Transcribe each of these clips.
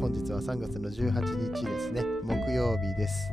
本日は3月の18日ですね。木曜日です。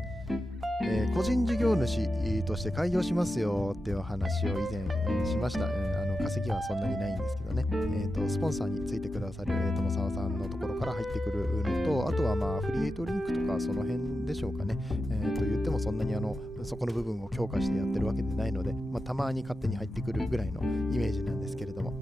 えー、個人事業主として開業しますよっていうお話を以前しました、えー、あの稼ぎはそんなにないんですけどね、えーと、スポンサーについてくださる、え、友沢さんのところから入ってくるのとあとはまあフリエイトリンクとかその辺でしょうかね、えー、と言ってもそんなにあのそこの部分を強化してやってるわけでないので、まあ、たまに勝手に入ってくるぐらいのイメージなんですけれども、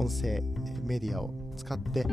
音声メディアを使って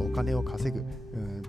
お金を稼ぐ、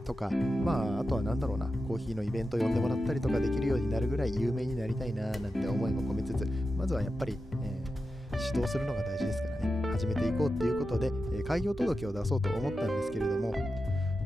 とか、まあ、あとは何だろうな、コーヒーのイベント呼んでもらったりとかできるようになるぐらい有名になりたいななんて思いも込めつつ、まずはやっぱり、えー、指導するのが大事ですからね、始めていこうっていうことで、え、開業届を出そうと思ったんですけれども、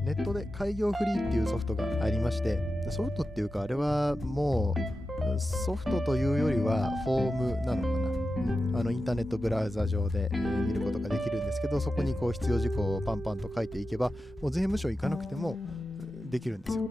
ネットで開業フリーっていうソフトがありまして、ソフトっていうか、あれはもうソフトというよりはフォームなのかな。あのインターネットブラウザ上で、えー、見ることができるんですけどそこにこう必要事項をパンパンと書いていけばもう税務署行かなくてもできるんですよ。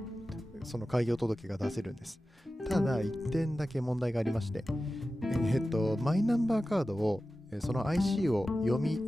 その開業届が出せるんです。ただ1点だけ問題がありましてえっとマイナンバーカードをその IC を読み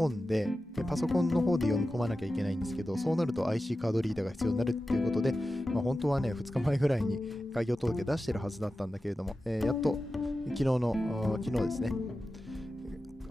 本ででパソコンの方で読み込まなきゃいけないんですけどそうなると IC カードリーダーが必要になるっていうことで、まあ、本当はね2日前ぐらいに開業届出してるはずだったんだけれども、えー、やっと昨日の昨日ですね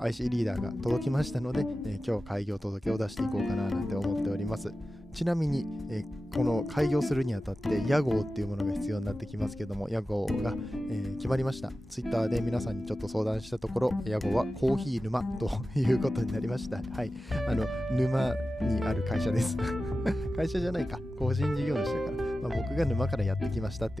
IC リーダーが届きましたので、え、今日開業届を出していこうかななんて思っております。ちなみに、え、この開業するにあたって屋号っていうものが必要になってきますけども屋号が、え、決まりました。Twitter で皆さんにちょっと相談したところ屋号はコーヒー沼 ということになりました。はい。あの沼にある会社です。会社じゃないか。個人事業主だから。まあ、僕が沼からやってきましたって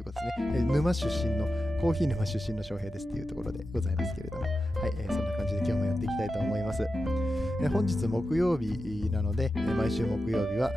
いうことですね。えー、沼出身の、コーヒー沼出身の翔平ですっていうところでございますけれども、はい、えー、そんな感じで今日もやっていきたいと思います。えー、本日木曜日なので、え毎週木曜日は、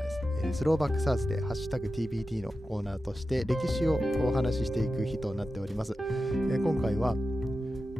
えスローバックサウスでハッシュタグ TBT のコーナーとして歴史をお話ししていく日となっております。え今回は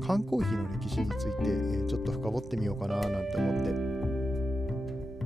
缶コーヒーの歴史について、えちょっと深掘ってみようかななんて思って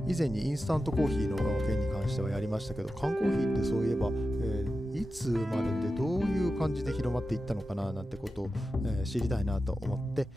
以前にインスタントコーヒーの件に関してはやりましたけど缶コーヒーってそういえば、えー、いつ生まれてどういう感じで広まっていったのかななんてことを、えー、知りたいなと思って、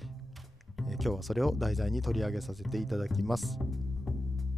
えー、今日はそれを題材に取り上げさせていただきます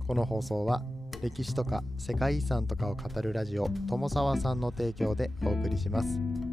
この放送は歴史とか世界遺産とかを語るラジオ友沢さんの提供でお送りします。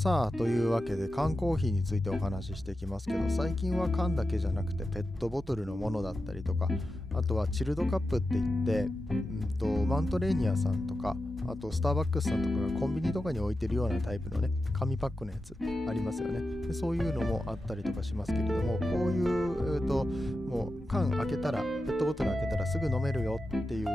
さあというわけで缶コーヒーについてお話ししていきますけど最近は缶だけじゃなくてペットボトルのものだったりとかあとはチルドカップって言って、うんと、マントレーニアさんとかあとスターバックスさんとかがコンビニとかに置いてるようなタイプのね紙パックのやつ。ありますよね。でそういうのもあったりとかしますけれどもこういう、えーと、もう缶開けたらペットボトル開けたらすぐ飲めるよっていう状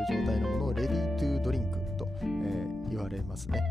態のものをレディートゥードリンクと、えー、言われますね。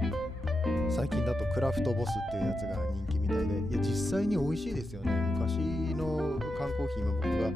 最近だとクラフトボスっていうやつが人気みたいで。いや実際に美味しいですよね。昔の缶コーヒーも僕が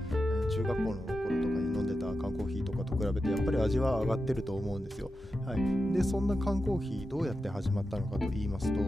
中学校の頃とかに飲んでた缶コーヒーとかと比べてやっぱり味は上がってると思うんですよ、はい、でそんな缶コーヒーどうやって始まったのかと言いますと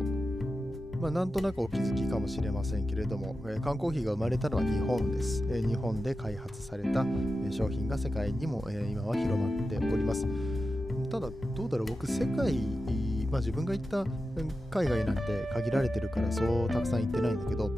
まあ、なんとなくお気づきかもしれませんけれども、えー、缶コーヒーが生まれたのは日本です、えー、日本で開発された、え商品が世界にも、えー、今は広まっております。ただどうだろう。僕世界まあ、自分が行った海外なんて限られてるからそうたくさん行ってないんだけど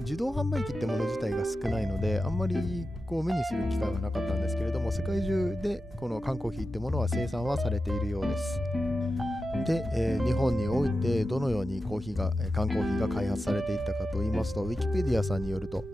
自動販売機ってもの自体が少ないのであんまりこう目にする機会はなかったんですけれども世界中でこの缶コーヒーってものは生産はされているようですで、えー、日本においてどのようにコーヒーが缶コーヒーが開発されていったかと言いますとウィキペディアさんによると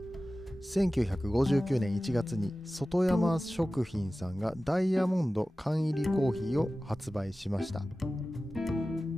1959年1月に外山食品さんがダイヤモンド缶入りコーヒーを発売しました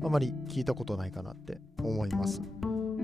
あまり聞いたことないかなって思います。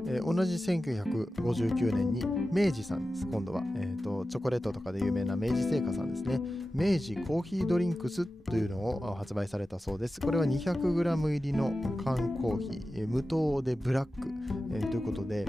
えー、同じ1959年に明治さんです、今度は、えーと。チョコレートとかで有名な明治製菓さんですね。明治コーヒードリンクスというのを発売されたそうです。これは 200g 入りの缶コーヒー、えー、無糖でブラック、えー、ということで、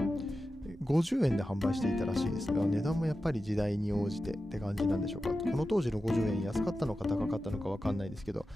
50円で販売していたらしいですが値段もやっぱり時代に応じてって感じなんでしょうか。この当時の50円安かったのか高かったのか分かんないですけど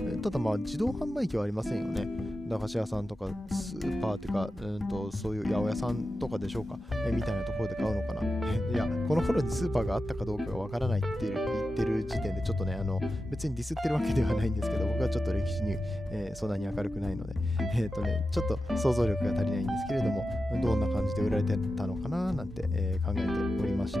ただまあ自動販売機はありませんよね。駄菓子屋さんとかスーパーというかうんとそういう八百屋さんとかでしょうか。えみたいなところで買うのかな。いやこの頃にスーパーがあったかどうかが分からないって言ってる時点でちょっとねあの別にディスってるわけではないんですけど僕はちょっと歴史に、えー、そんなに明るくないので。えっ、ー、とねちょっと想像力が足りないんですけれどもどんな感じで売られてたのかななんて、えー、考えておりました。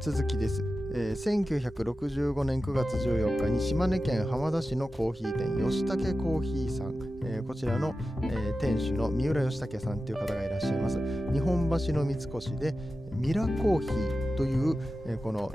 続きです、えー、1965年9月14日に島根県浜田市のコーヒー店吉武コーヒーさん、えー、こちらの、えー、店主の三浦義武さんという方がいらっしゃいます。日本橋の三越でミラコーヒーという、え、この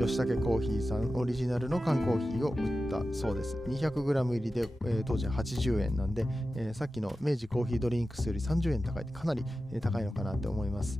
吉武コーヒーさんオリジナルの缶コーヒーを売ったそうです。200g 入りで、え、当時は80円なんで、え、さっきの明治コーヒードリンクスより30円高いってかなり、高いのかなって思います。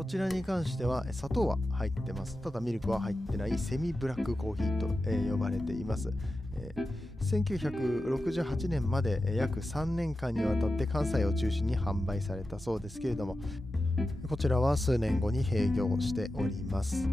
こちらに関しては砂糖は入ってますただミルクは入ってないセミブラックコーヒーと、え呼ばれています、え1968年まで約3年間にわたって関西を中心に販売されたそうですけれどもこちらは数年後に閉業しております。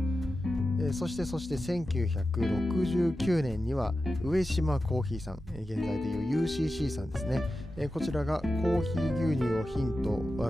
え、そしてそして1969年には上島コーヒーさん、え、現在でいう UCC さんですね、え、こちらがコーヒー牛乳をヒント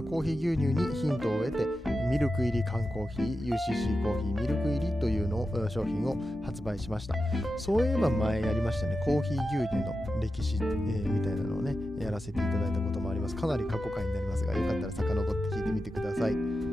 コーヒー牛乳にヒントを得てミルク入り缶コーヒー UCC コーヒーミルク入りというのを商品を発売しました。そういえば前やりましたねコーヒー牛乳の歴史、えー、みたいなのをねやらせていただいたこともあります。かなり過去回になりますがよかったら遡って聞いてみてください。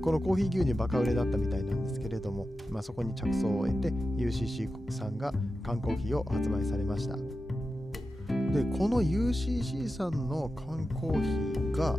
このコーヒー牛乳バカ売れだったみたいなんですけれども、まあ、そこに着想を得て UCC さんが缶コーヒーを発売されました。でこの UCC さんの缶コーヒーが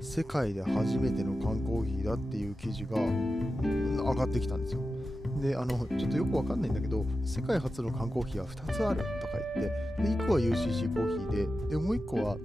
世界で初めての缶コーヒーだっていう記事が上がってきたんですよ。であのちょっとよくわかんないんだけど世界初の缶コーヒーは2つあるとか言ってで1個は UCC コーヒーででもう1個は、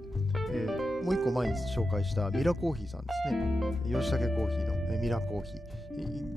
えー、もう1個前に紹介したミラコーヒーさんですね。吉武コーヒーの、ミラコーヒー。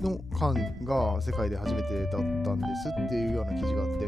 の缶が世界で初めてだったんですっていうような記事があって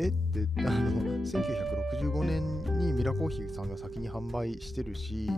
え？ってあの1965年にミラコーヒーさんが先に販売してるし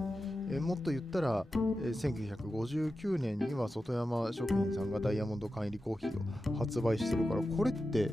えもっと言ったら、え1959年には外山食品さんがダイヤモンド缶入りコーヒーを発売してるからこれって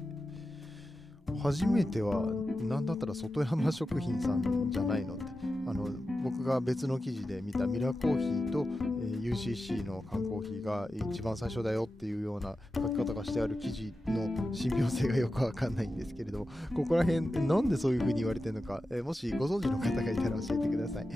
初めては何だったら外山食品さんじゃないのってあの僕が別の記事で見たミラコーヒーと、え UCC の缶コーヒーが一番最初だよっていうような書き方がしてある記事の信憑性がよくわかんないんですけれどもここら辺なんでそういう風に言われてるのか、えもしご存知の方がいたら教えてください。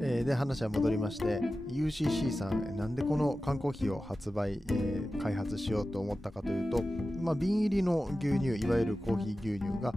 えー、で話は戻りまして UCC さんなんでこの缶コーヒーを発売、えー、開発しようと思ったかというと、まあ、瓶入りの牛乳いわゆるコーヒー牛乳が、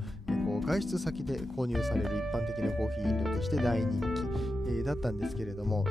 外出先で購入される一般的なコーヒー飲料として大人気、えー、だったんですけれども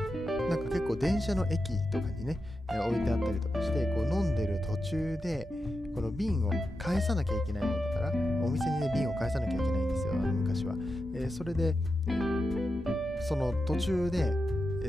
なんか結構電車の駅とかにね、えー、置いてあったりとかしてこう飲んでる途中でこの瓶を返さなきゃいけないものだからお店にね瓶を返さなきゃいけないんですよあの昔は、えー、それでその途中で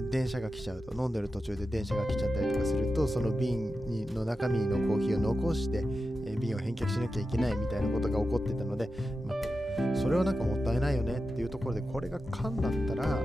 電車が来ちゃうと飲んでる途中で電車が来ちゃったりとかするとその瓶の中身のコーヒーを残して瓶を返却しなきゃいけないみたいなことが起こってたので、まあ、それはなんかもったいないよねっていうところでこれが缶だったら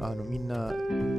あのみんな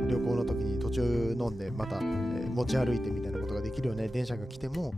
旅行の時に途中飲んでまた、え持ち歩いてみたいなことができるよね電車が来ても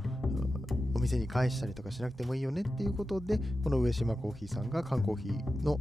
お店に返したりとかしなくてもいいよねっていうことでこの上島コーヒーさんが缶コーヒーの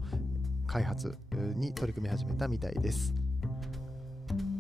開発に取り組み始めたみたいです。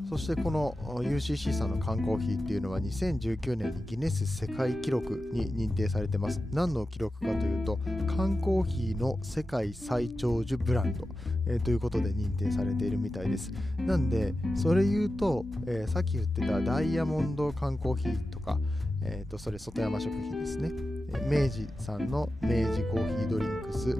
そしてこの UCC さんの缶コーヒーっていうのは2019年にギネス世界記録に認定されてます。何の記録かというと缶コーヒーの世界最長寿ブランド、えー、ということで認定されているみたいです。なんでそれ言うと、えー、さっき言ってたダイヤモンド缶コーヒーとか、えー、とそれ外山食品ですね。明治さんの明治コーヒードリンクス、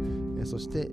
えそして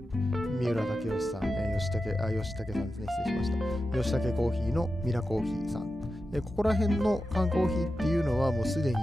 三浦武義さん、え、吉武さんですね。失礼しました。吉武コーヒーのミラコーヒーさん、で、ここら辺の缶コーヒーっていうのはもうすでに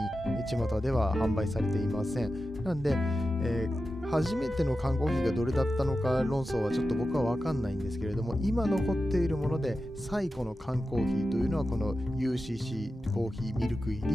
巷では販売されていません。なんで、えー、初めての缶コーヒーがどれだったのか論争はちょっと僕は分かんないんですけれども今残っているもので最古の缶コーヒーというのはこの UCC コーヒーミルク入り、え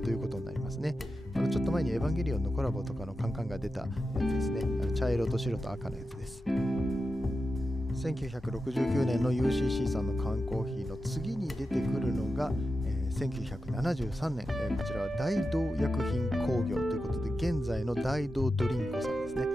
ー、ということになりますね。あのちょっと前にエヴァンゲリオンのコラボとかのカンカンが出たやつですね。あの茶色と白と赤のやつです。1969年の UCC さんの缶コーヒーの次に出てくるのが、えー、1973年、えー、こちらは大道薬品工業ということで現在の大道ドリンコさんですね。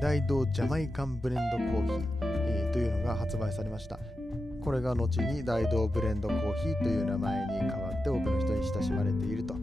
大道ジャマイカンブレンドコーヒー、えー、というのが発売されました。これが後に大道ブレンドコーヒーという名前に変わって多くの人に親しまれていると。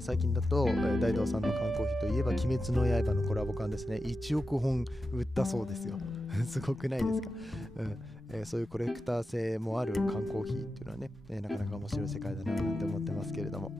最近だと、えー、大道さんの缶コーヒーといえば「鬼滅の刃」のコラボ缶ですね。1億本売ったそうですよ。すごくないですか、うん。えー、そういうコレクター性もある缶コーヒーっていうのはね、えー、なかなか面白い世界だななんて思ってますけれども、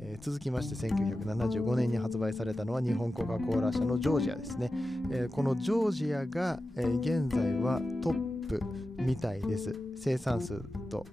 えー、続きまして1975年に発売されたのは日本コカ・コーラ社のジョージアですね、えこのジョージアが、え現在はトップみたいです。生産数と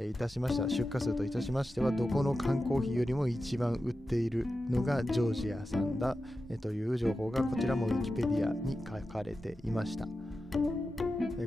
いたしました。出荷数といたしましてはどこの缶コーヒーよりも一番売っているのがジョージアさんだという情報がこちらもウィキペディアに書かれていました。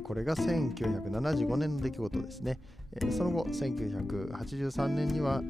これが1975年の出来事ですね。その後1983年には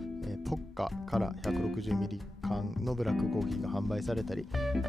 ポッカから160ミリ缶のブラックコーヒーが販売されたり同じ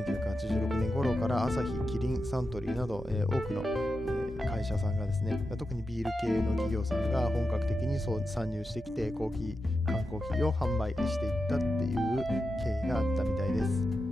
1986年頃からアサヒ、キリン、サントリーなど多くの会社さんがですね特にビール系の企業さんが本格的にそう参入してきてコーヒー缶コーヒーを販売していったっていう経緯があったみたいです。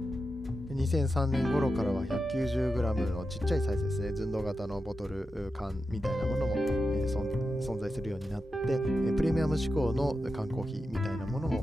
2003年頃からは 190g のちっちゃいサイズですね寸胴型のボトル缶みたいなものも、えー、存在するようになって、え、プレミアム志向の缶コーヒーみたいなものも、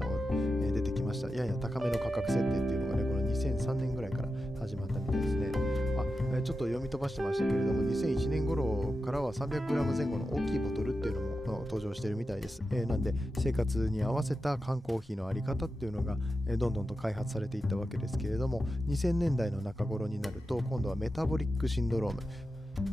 え、出てきました。やや高めの価格設定っていうのがねこの2003年ぐらいから始まったみたいですね。えちょっと読み飛ばしてましたけれども2001年頃からは 300g 前後の大きいボトルっていうのも登場してるみたいです、えー、なんで生活に合わせた缶コーヒーのあり方っていうのが、え、どんどんと開発されていったわけですけれども2000年代の中頃になると今度はメタボリックシンドローム。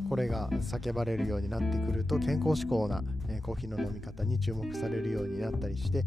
これが叫ばれるようになってくると健康志向な、コーヒーの飲み方に注目されるようになったりして、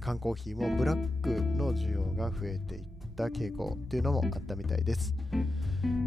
缶コーヒーもブラックの需要が増えていったた傾向っていうのもあったみたいです。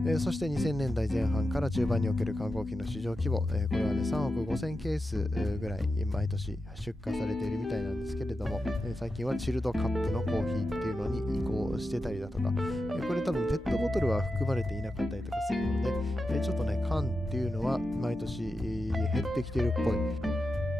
えー、そして2000年代前半から中盤における観光機の市場規模、えー、これはね3億5000ケースぐらい毎年出荷されているみたいなんですけれども、えー、最近はチルドカップのコーヒーっていうのに移行してたりだとか、えこれ多分ペットボトルは含まれていなかったりとかするので、えちょっとね缶っていうのは毎年減ってきてるっぽい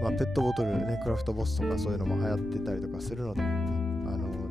まあ、ペットボトルねクラフトボスとかそういうのも流行ってたりとかするので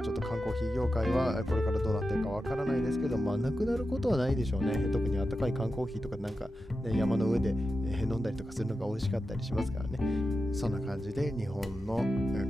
ちょっと缶コーヒー業界はこれからどうなってるかわからないですけど、まあ、なくなることはないでしょうね。特にあったかい缶コーヒーとかなんか、ね、山の上で、え飲んだりとかするのが美味しかったりしますからね。そんな感じで日本の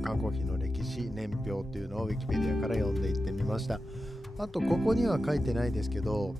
缶コーヒーの歴史、年表っていうのを Wikipedia から読んでいってみました。あと、ここには書いてないですけど、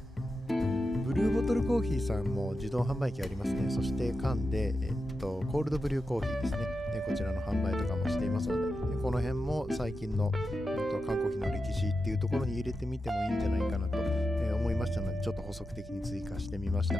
ブルーボトルコーヒーさんも自動販売機ありますね。そして缶で、えっと、コールドブリューコーヒーですね。こちらの販売とかもしていますので、この辺も最近の、えっと缶コーヒーの歴史っていうところに入れてみてもいいんじゃないかなと、え思いましたので、ちょっと補足的に追加してみました。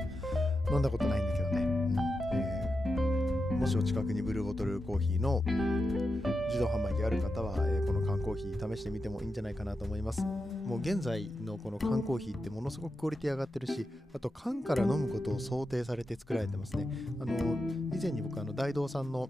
飲んだことないんだけどね。うんえー、もしお近くにブルーボトルコーヒーの自動販売機ある方は、えー、この缶コーヒー試してみてもいいんじゃないかなと思います。もう現在のこの缶コーヒーってものすごくクオリティ上がってるし、あと缶から飲むことを想定されて作られてますね。あの以前に僕あの大道さんの、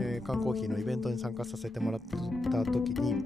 えー、缶コーヒーのイベントに参加させてもらった時に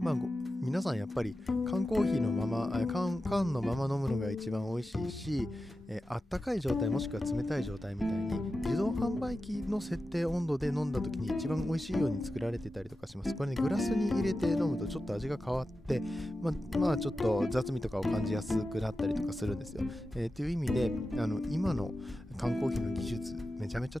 まあ皆さんやっぱり缶コーヒーのまま缶缶のまま飲むのが一番美味しいし、え、あったかい状態もしくは冷たい状態みたいに自動販売機の設定温度で飲んだ時に一番美味しいように作られてたりとかします。これねグラスに入れて飲むとちょっと味が変わって、ま、まあ、ちょっと雑味とかを感じやすくなったりとかするんですよ、えー、という意味であの今の缶コーヒーの技術めちゃめちゃ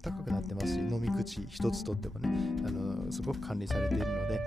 高くなってますし飲み口一つとってもねあのすごく管理されているので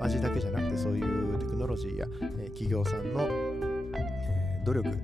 味だけじゃなくてそういうテクノロジーや、え、企業さんの、え、努力で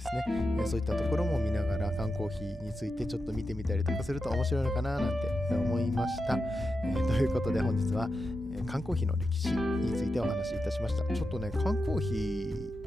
すね、そういったところも見ながら缶コーヒーについてちょっと見てみたりとかすると面白いのかななんて思いました。えー、ということで本日は、え缶コーヒーの歴史についてお話しいたしました。ちょっとね、缶コーヒー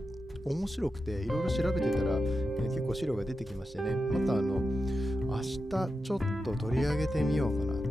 面白くていろいろ調べてたら、えー、結構資料が出てきましてね。またあの明日ちょっと取り上げてみようかなって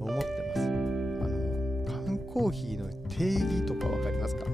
思ってます。あの缶コーヒーの定義とか分かりますか？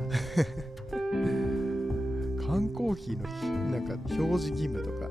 缶コーヒーのなんか表示義務とか、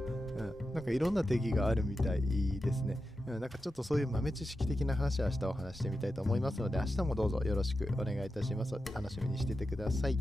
なんかいろんな定義があるみたいですね。うん、なんかちょっとそういう豆知識的な話は明日お話してみたいと思いますので、明日もどうぞよろしくお願いいたします。楽しみにしててください。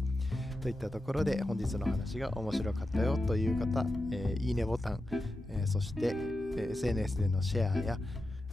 といったところで、本日の話が面白かったよという方、えー、いいねボタン、えー、そして、え、SNS でのシェアや、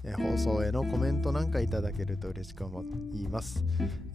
え放送へのコメントなんかいただけると嬉しく思います、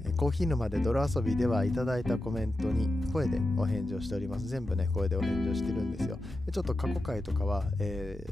えコーヒー沼で泥遊びではいただいたコメントに声でお返事をしております。全部ね声でお返事をしてるんですよ。ちょっと過去回とかは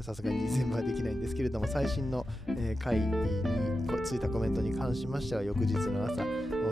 さすがに全部はできないんですけれども最新の、え回についたコメントに関しましては翌日の朝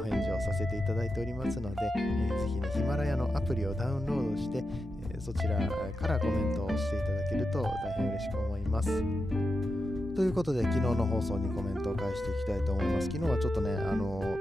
お返事をさせていただいておりますので、えー、ぜひねヒマラヤのアプリをダウンロードして、えそちらからコメントをしていただけると大変嬉しく思います。ということで昨日の放送にコメントを返していきたいと思います。昨日はちょっとねあの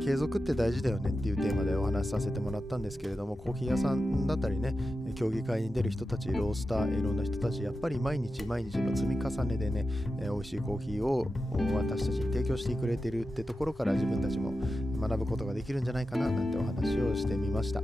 継続って大事だよねっていうテーマでお話しさせてもらったんですけれどもコーヒー屋さんだったりね競技会に出る人たちロースターいろんな人たちやっぱり毎日毎日の積み重ねでね、え、美味しいコーヒーを私たちに提供してくれてるってところから自分たちも学ぶことができるんじゃないかななんてお話をしてみました、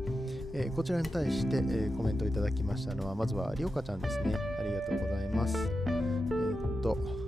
えー、こちらに対して、え、コメントいただきましたのはまずはりおかちゃんですね。ありがとうございます。えー、っと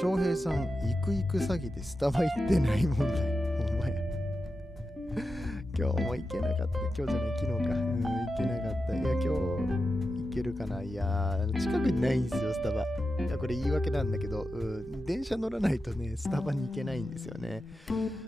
翔平さん、行く行く詐欺でスタバ行ってない問題。今日も行けなかった。今日じゃない、昨日か。うん、行けなかった。いや、今日行けるかな。いや近くにないんですよ、スタバ。いや、これ言い訳なんだけど、うん、電車乗らないとね、スタバに行けないんですよね。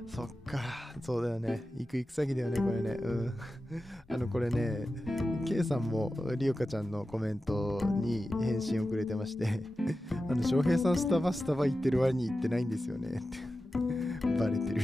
そっか、そうだよね。行く行く詐欺だよね、これね。うん。あの、これね、K さんもりおかちゃんのコメントに返信をくれてまして あの翔平さんスタバスタバ行ってる割に行ってないんですよねって バレてる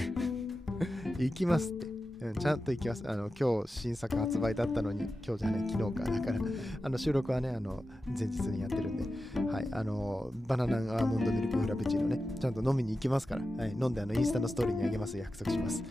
行きますってうん、ちゃんと行きます。あの今日新作発売だったのに、今日じゃない、昨日か。だから、あの収録はね、あの前日にやってるんで、はい、あのバナナアーモンドミルクフラペチーノね、ちゃんと飲みに行きますから、はい、飲んであのインスタのストーリーにあげます。約束します。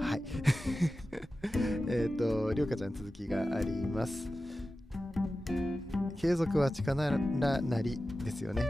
はい。えっと、りょうかちゃん続きがあります。継続は力なりですよね。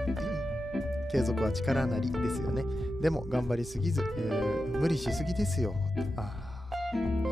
継続は力なりですよね。でも頑張りすぎず、えー、無理しすぎですよ。ああ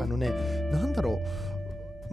あのね、なんだろう。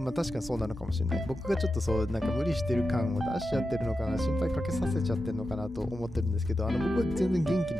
まあ確かにそうなのかもしれない。僕がちょっとそうなんか無理してる感を出しちゃってるのかな、心配かけさせちゃってるのかなと思ってるんですけど、あの僕は全然元気なんです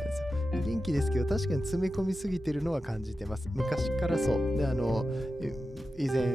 よ。元気ですけど、確かに詰め込みすぎてるのは感じてます。昔からそう。で、あの、以前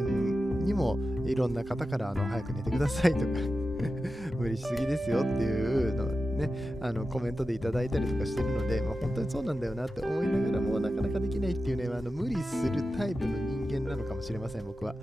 にもいろんな方からあの早く寝てくださいとか 無理しすぎですよっていうのね、あのコメントでいただいたりとかしてるので、まあ、本当にそうなんだよなって思いながらもなかなかできないっていうね、あの無理するタイプの人間なのかもしれません、僕は。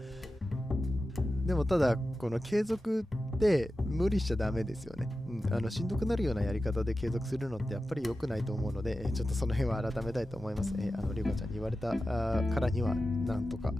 でもただ、この継続って無理しちゃダメですよね。あのしんどくなるようなやり方で継続するのってやっぱり良くないと思うので、えちょっとその辺は改めたいと思います。え、あのりょうかちゃんに言われたからにはなんとか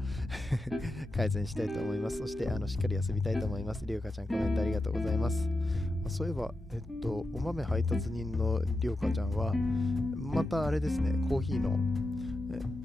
改善したいと思います。そしてあのしっかり休みたいと思います。りょうかちゃんコメントありがとうございます。そういえば、えっと、お豆配達人のりょうかちゃんは、またあれですね、コーヒーの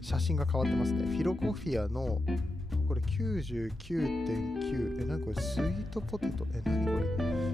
写真が変わってますね。フィロコフィアのこれ99.9え、なにこれスイートポテト？え、なにこれ？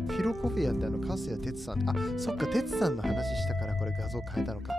フィロコフィアってあの、カスヤテツさん、あ、そっか、テツさんの話したからこれ画像変えたのか。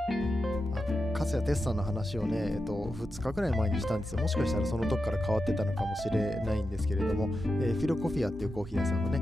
あ、カスヤテツさんの話をね、えっと、2日くらい前にしたんですよ。もしかしたらその時から変わってたのかもしれないんですけれども、えー、フィロコフィアっていうコーヒー屋さんをね、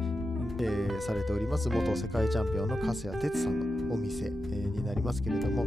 えー、されております元世界チャンピオンのカスヤテツさんのお店、えー、になりますけれども、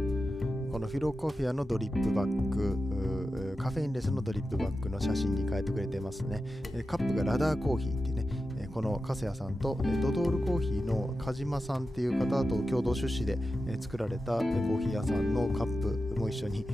このフィロコフィアのドリップバッグ、カフェインレスのドリップバッグの写真に変えてくれてますね。カップがラダーコーヒーってね、この粕谷さんとドドールコーヒーの鹿島さんっていう方と共同出資で作られたコーヒー屋さんのカップも一緒に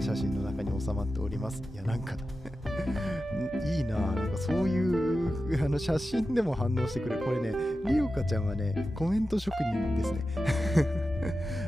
写真の中に収まっております。いや、なんか いいななんかそういう あの写真でも反応してくれる。これね、リオカちゃんはね、コメント職人ですね。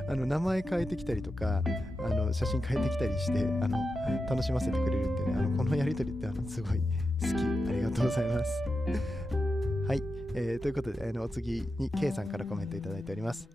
あの名前変えてきたりとか、あの写真変えてきたりしてあの楽しませてくれるってね、あのこのやりとりってあのすごい好き。ありがとうございます。はい、えー、ということで、あのお次に K さんからコメントいただいております。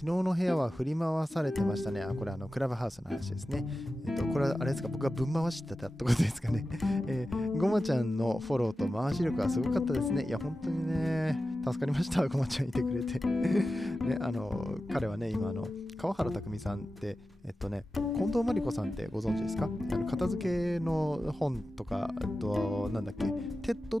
昨日の部屋は振り回されてましたね。あ、これあのクラブハウスの話ですね。えっと、これはあれですか、僕がぶん回してたってことですかね。えー、ごまちゃんのフォローと回し力はすごかったですね。いや、本当にね、助かりました、ごまちゃんいてくれて。ね、あの、彼はね、今、あの、川原拓さんって、えっとね、近藤真理子さんってご存知ですか？あの片付けの本とか、あと、なんだっけ、テッド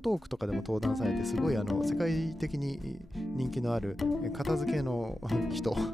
トークとかでも登壇されて、すごいあの世界的に人気のある片付けの人。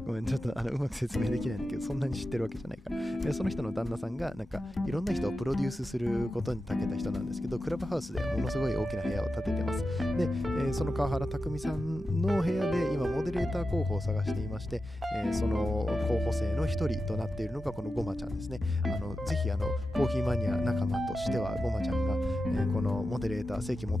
ごめん、ちょっとあのうまく説明できないんだけど、そんなに知ってるわけじゃないから。その人の旦那さんが、なんか、いろんな人をプロデュースすることに長けた人なんですけど、クラブハウスでものすごい大きな部屋を建ててます。で、えー、その川原拓さんの部屋で今、モデレーター候補を探していまして、えー、その候補生の1人となっているのがこのごまちゃんですね。あのぜひあのコーヒーマニア仲間としてはごまちゃんが、えー、このモデレーター、正規モ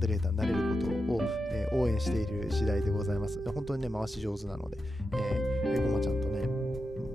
デレーターになれることを、え、応援している次第でございます。本当にね、回し上手なので、えー、ごまちゃんとね、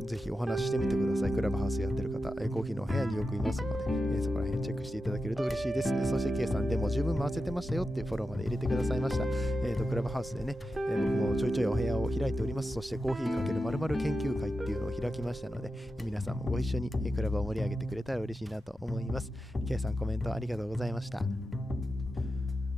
ぜひお話ししてみてください。クラブハウスやってる方、えコーヒーのお部屋によくいますので、えそこら辺チェックしていただけると嬉しいです。そして K さんでも十分回せてましたよっていうフォローまで入れてくださいました。えーと、クラブハウスでね、え僕もちょいちょいお部屋を開いております。そしてコーヒーかけるまる研究会っていうのを開きましたので、皆さんもご一緒にクラブを盛り上げてくれたら嬉しいなと思います。K さんコメントありがとうございました。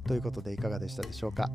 ということでいかがでしたでしょうか？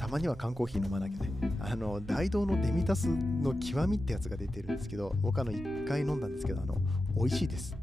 たまには缶コーヒー飲まなきゃね。あの、大道のデミタスの極みってやつが出てるんですけど、僕あの、1回飲んだんですけど、あの、美味しいです。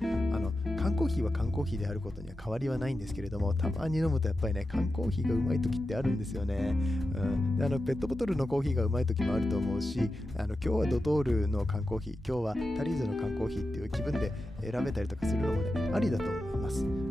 うん。あの、缶コーヒーは缶コーヒーであることには変わりはないんですけれども、たまに飲むとやっぱりね、缶コーヒーがうまい時ってあるんですよね。うん。であの、ペットボトルのコーヒーがうまい時もあると思うし、あの、今日はドトールの缶コーヒー、今日はタリーズの缶コーヒーっていう気分で選べたりとかするのもね、ありだと思います。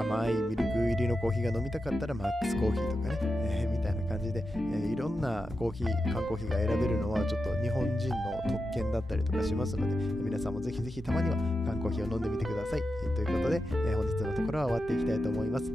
甘いミルク入りのコーヒーが飲みたかったらマックスコーヒーとかね、えー、みたいな感じで、えー、いろんなコーヒー、缶コーヒーが選べるのはちょっと日本人の特権だったりとかしますので、皆さんもぜひぜひたまには缶コーヒーを飲んでみてください。えー、ということで、え本日のところは終わっていきたいと思います。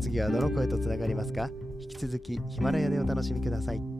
次はどの声とつながりますか？引き続きヒマラヤでお楽しみください。